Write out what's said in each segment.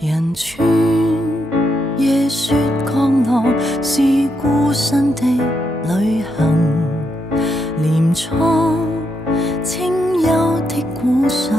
人村，夜雪降落是孤身的旅行。廉仓清幽的古刹，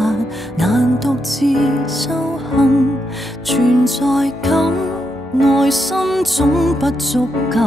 难独自修行。存在感，内心总不足够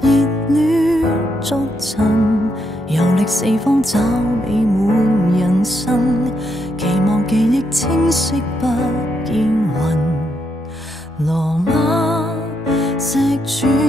热恋足尘。游历四方找美满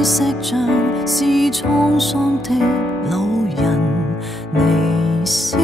石像是沧桑的老人，尼斯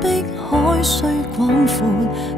碧海虽广阔，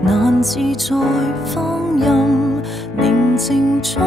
难自在放任。宁静中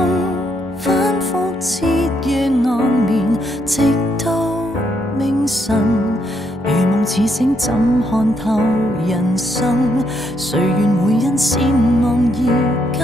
反复彻夜难眠，直到。明晨，如梦似醒，怎看透人生？谁愿会因善忘而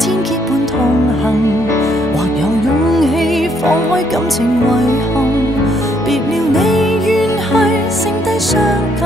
天结伴同行，或有勇气放开感情遗憾。别了你愿去剩低伤感，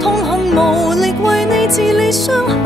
痛恨无力为你治理伤痕。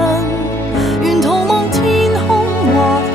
沿途望天空，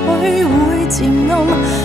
或许会渐暗，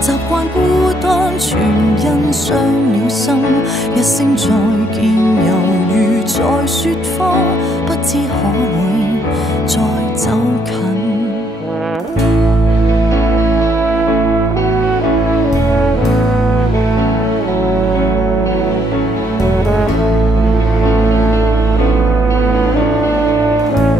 习惯孤单。全因伤了心，一声再见，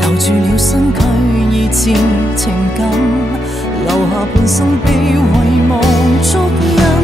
留住了身躯以至情感，留下半生被遗忘足印。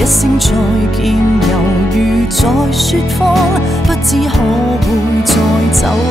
一声再见，犹如在说谎，不知可会再走。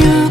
you.